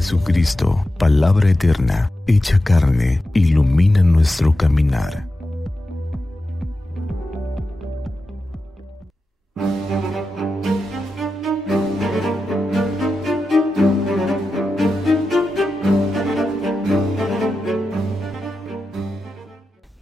Jesucristo, palabra eterna, hecha carne, ilumina nuestro caminar.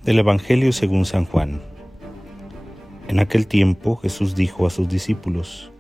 Del Evangelio según San Juan. En aquel tiempo Jesús dijo a sus discípulos,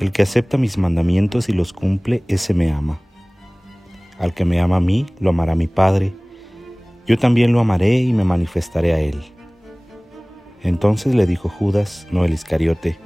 el que acepta mis mandamientos y los cumple, ese me ama. Al que me ama a mí, lo amará mi Padre. Yo también lo amaré y me manifestaré a él. Entonces le dijo Judas, no el Iscariote,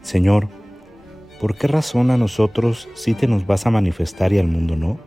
Señor, ¿por qué razón a nosotros sí te nos vas a manifestar y al mundo no?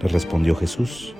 Le respondió Jesús,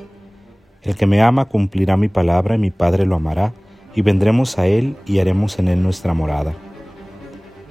El que me ama cumplirá mi palabra y mi Padre lo amará, y vendremos a él y haremos en él nuestra morada.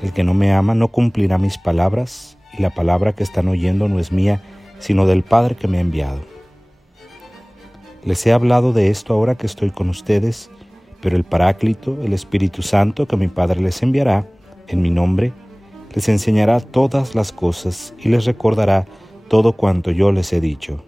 El que no me ama no cumplirá mis palabras, y la palabra que están oyendo no es mía, sino del Padre que me ha enviado. Les he hablado de esto ahora que estoy con ustedes, pero el Paráclito, el Espíritu Santo que mi Padre les enviará, en mi nombre, les enseñará todas las cosas y les recordará todo cuanto yo les he dicho.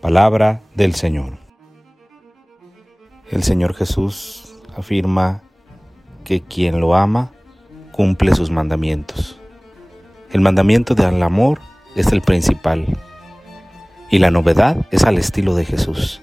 Palabra del Señor. El Señor Jesús afirma que quien lo ama cumple sus mandamientos. El mandamiento del amor es el principal y la novedad es al estilo de Jesús.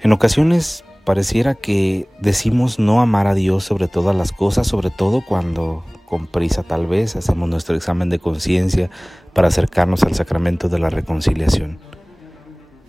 En ocasiones pareciera que decimos no amar a Dios sobre todas las cosas, sobre todo cuando con prisa tal vez hacemos nuestro examen de conciencia para acercarnos al sacramento de la reconciliación.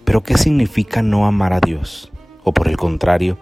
Pero ¿qué significa no amar a Dios? O por el contrario,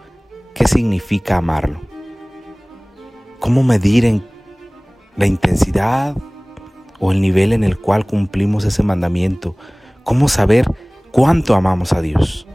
¿qué significa amarlo? ¿Cómo medir en la intensidad o el nivel en el cual cumplimos ese mandamiento? ¿Cómo saber cuánto amamos a Dios?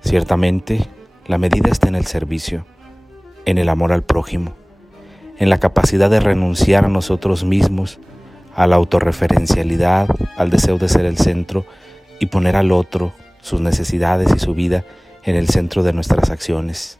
Ciertamente, la medida está en el servicio, en el amor al prójimo, en la capacidad de renunciar a nosotros mismos, a la autorreferencialidad, al deseo de ser el centro y poner al otro, sus necesidades y su vida en el centro de nuestras acciones.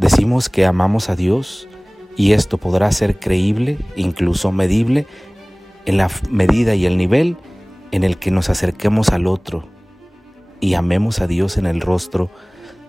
Decimos que amamos a Dios y esto podrá ser creíble, incluso medible, en la medida y el nivel en el que nos acerquemos al otro y amemos a Dios en el rostro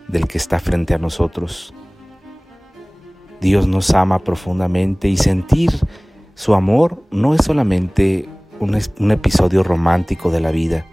del que está frente a nosotros. Dios nos ama profundamente y sentir su amor no es solamente un, episodio romántico de la vida.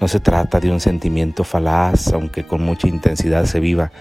No se trata de un sentimiento falaz, aunque con mucha intensidad se viva,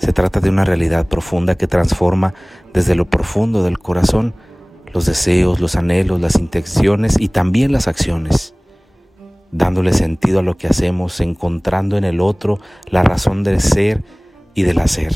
se trata de una realidad profunda que transforma desde lo profundo del corazón los deseos, los anhelos, las intenciones y también las acciones, dándole sentido a lo que hacemos, encontrando en el otro la razón del ser y del hacer.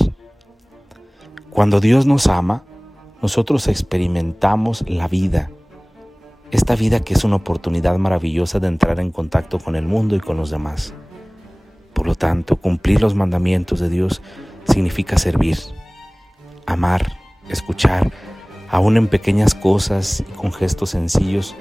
Cuando Dios nos ama, nosotros experimentamos la vida, esta vida que es una oportunidad maravillosa de entrar en contacto con el mundo y con los demás. Por lo tanto, cumplir los mandamientos de Dios significa servir, amar, escuchar, aún en pequeñas cosas y con gestos sencillos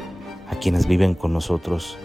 a quienes viven con nosotros,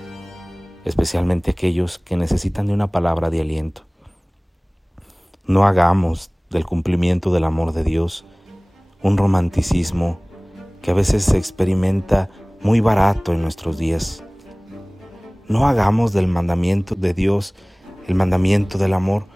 especialmente aquellos que necesitan de una palabra de aliento. No hagamos del cumplimiento del amor de Dios un romanticismo que a veces se experimenta muy barato en nuestros días. No hagamos del mandamiento de Dios, el mandamiento del amor,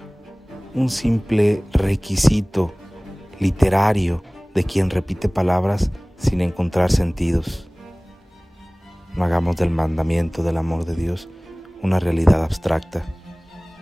un simple requisito literario de quien repite palabras sin encontrar sentidos. No hagamos del mandamiento del amor de Dios una realidad abstracta,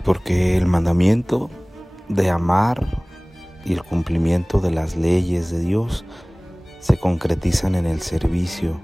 porque el mandamiento de amar y el cumplimiento de las leyes de Dios se concretizan en el servicio,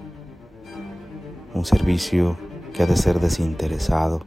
un servicio que ha de ser desinteresado,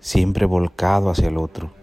siempre volcado hacia el otro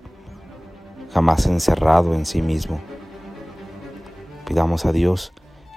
jamás encerrado en sí mismo. Pidamos a Dios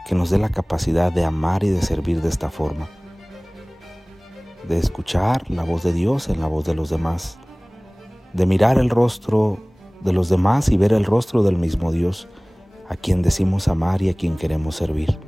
que nos dé la capacidad de amar y de servir de esta forma, de escuchar la voz de Dios en la voz de los demás, de mirar el rostro de los demás y ver el rostro del mismo Dios, a quien decimos amar y a quien queremos servir.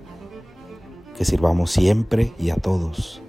Que sirvamos siempre y a todos,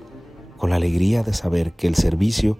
con la alegría de saber que el servicio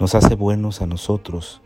nos hace buenos a nosotros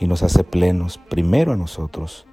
y nos hace plenos primero a nosotros.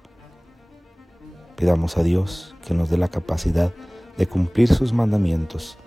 Pidamos a Dios que nos dé la capacidad de cumplir sus mandamientos,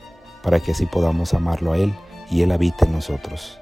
para que así podamos amarlo a Él y Él habite en nosotros.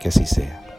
Que así sea.